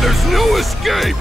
There's no escape!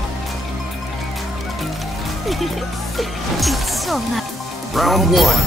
it's so nice. Round one.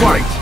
Fight!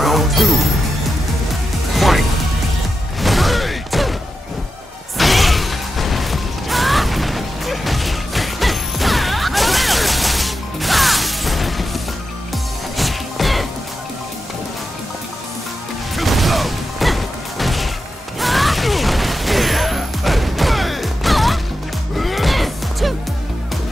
Round two.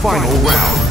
Final round.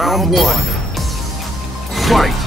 Round one. Fight!